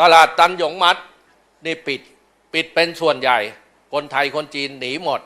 ตลาดตันหยงมัดนี่ปิดปิดเป็นส่วนใหญ่ คนไทยคนจีนหนีหมด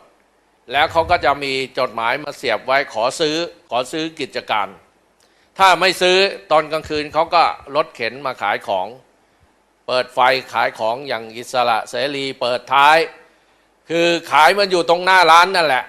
แล้วเขาก็จะมีจดหมายมาเสียบไว้ขอซื้อขอซื้อกิจการ ถ้าไม่ซื้อตอนกลางคืนเขาก็รถเข็นมาขายของ เปิดไฟขายของอย่างอิสระเสรีเปิดท้าย คือขายมันอยู่ตรงหน้าร้านนั่นแหละ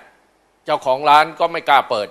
เจ้าของร้านก็ไม่กล้าเปิด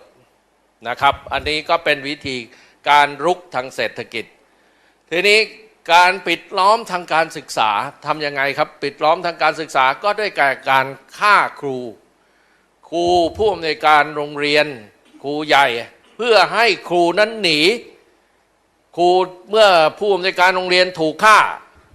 นะครับ อันนี้ก็เป็นวิธีการรุกทางเศรษฐกิจ ทีนี้ การปิดล้อมทางการศึกษาทำยังไงครับ ปิดล้อมทางการศึกษาก็ด้วยการฆ่าครู ครูผู้อำนวยการโรงเรียน ครูใหญ่ เพื่อให้ครูนั้นหนี ครูเมื่อผู้อำนวยการโรงเรียนถูกฆ่า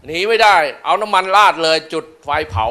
หนีไม่ได้ เอาน้ำมันราดเลย จุดไฟเผา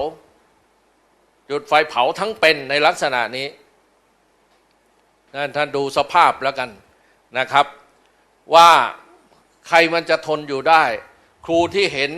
จุดไฟเผาทั้งเป็นในลักษณะนี้นั่นท่านดูสภาพแล้วกันนะครับว่า ใครมันจะทนอยู่ได้ ครูที่เห็น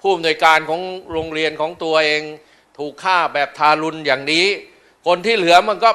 ผู้อำนวยการของโรงเรียนของตัวเอง ถูกฆ่าแบบทารุณอย่างนี้ คนที่เหลือมันก็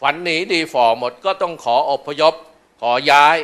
ฝันหนีดีฝ่อหมดก็ต้องขออพยพขอย้าย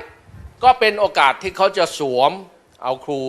ก็เป็นโอกาสที่เขาจะสวมเอาครู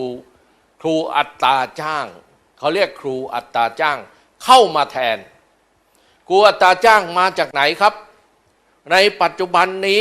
ครูอัตราจ้าง เขาเรียกครูอัตราจ้าง เข้ามาแทน ครูอัตราจ้างมาจากไหนครับ ในปัจจุบันนี้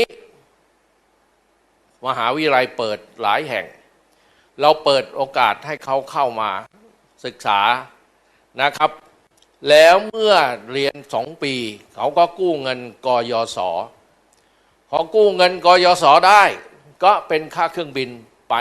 มหาวิทยาลัยเปิดหลายแห่ง เราเปิดโอกาสให้เขาเข้ามาศึกษานะครับ แล้วเมื่อเรียนสองปี เขาก็กู้เงินกยศพอกู้เงินกยศได้ ก็เป็นค่าเครื่องบินไป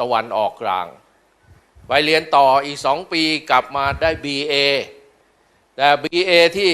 ตะวันออกกลาง ไปเรียนต่ออีกสองปีกลับมาได้ BA แต่ BA ที่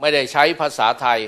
ไม่ได้ใช้ภาษาไทย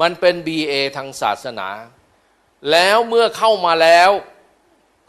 มันเป็น BA ทางศาสนา แล้วเมื่อเข้ามาแล้ว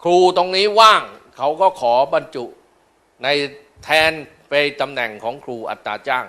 ครูตรงนี้ว่างเขาก็ขอบรรจุในแทนไปตำแหน่งของครูอัตราจ้าง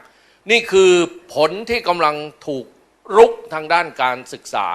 นี่คือผลที่กำลังถูกรุกทางด้านการศึกษา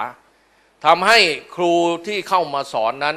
ทำให้ครูที่เข้ามาสอนนั้น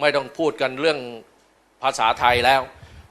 ไม่ต้องพูดกันเรื่องภาษาไทยแล้ว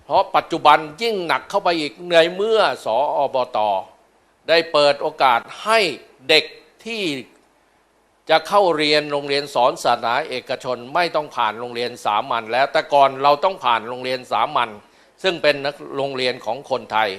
เพราะปัจจุบันยิ่งหนักเข้าไปอีกในเมื่อสออบตได้เปิดโอกาสให้เด็กที่ จะเข้าเรียนโรงเรียนสอนศาสนาเอกชนไม่ต้องผ่านโรงเรียนสามัญแล้วแต่ก่อนเราต้องผ่านโรงเรียนสามัญซึ่งเป็นโรงเรียนของคนไทย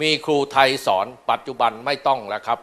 มีครูไทยสอนปัจจุบันไม่ต้องแล้วครับ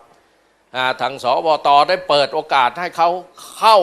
ทางสอบตได้เปิดโอกาสให้เขาเข้า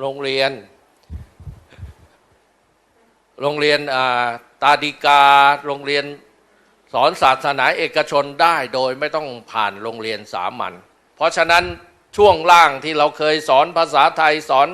โรงเรียน โรงเรียนตาดิกาโรงเรียนสอนศาสนาเอกชนได้โดยไม่ต้องผ่านโรงเรียนสามัญเพราะฉะนั้น ช่วงล่างที่เราเคยสอนภาษาไทยสอน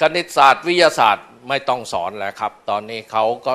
คณิตศาสตร์วิทยาศาสตร์ไม่ต้องสอนแล้วครับ ตอนนี้เขาก็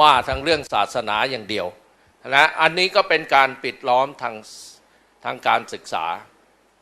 ว่าทั้งเรื่องศาสนาอย่างเดียวนะอันนี้ก็เป็นการปิดล้อมทางทางการศึกษา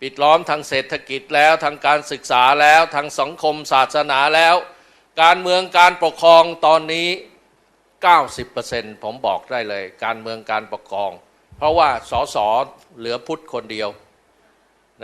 ปิดล้อมทางเศรษฐกิจแล้วทางการศึกษาแล้วทางสังคมศาสนาแล้ว การเมืองการปกครองตอนนี้ 90%ผมบอกได้เลย การเมืองการปกครอง เพราะว่าสสเหลือพุทธคนเดียว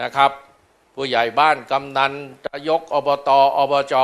นะครับ ผู้ใหญ่บ้านกำนันนายกอบตอบจ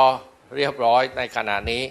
เรียบร้อยในขณะนี้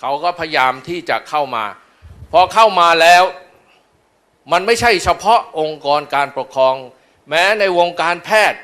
เขาก็พยายามที่จะเข้ามา พอเข้ามาแล้วมันไม่ใช่เฉพาะองค์กรการปกครอง แม้ในวงการแพทย์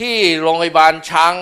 ที่โรงพยาบาลช้าง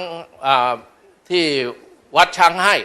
ที่วัดช้างให้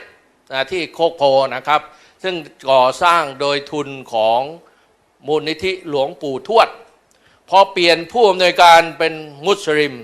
ที่โคกโพนะครับ ซึ่งก่อสร้างโดยทุนของมูลนิธิหลวงปู่ทวด พอเปลี่ยนผู้อำนวยการเป็นมุสลิม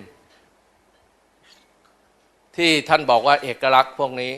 ที่ท่านบอกว่าเอกลักษณ์พวกนี้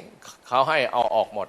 เขาให้เอาออกหมด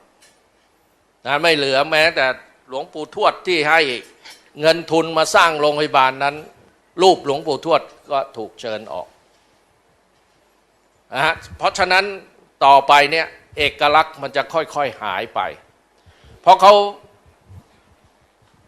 นะไม่เหลือแม้แต่หลวงปู่ทวดที่ให้เงินทุนมาสร้างโรงพยาบาลนั้น รูปหลวงปู่ทวดก็ถูกเชิญออกนะฮะเพราะฉะนั้นต่อไปเนี่ยเอกลักษณ์มันจะค่อยๆหายไป เพราะเขา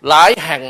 หลายแห่ง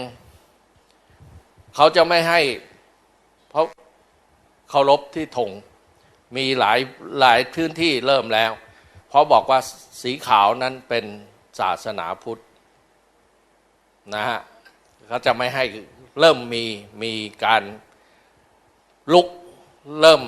เขาจะไม่ให้ เพราะเคารพที่ธง มีหลายหลายพื้นที่เริ่มแล้ว เพราะบอกว่าสีขาวนั้นเป็นศาสนาพุทธนะฮะเขาจะไม่ให้เริ่มมีมีการลุกเริ่ม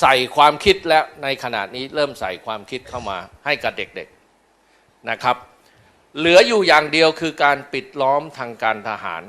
ใส่ความคิดแล้วในขณะนี้เริ่มใส่ความคิดเข้ามาให้กับเด็กๆนะครับ เหลืออยู่อย่างเดียวคือการปิดล้อมทางการทหาร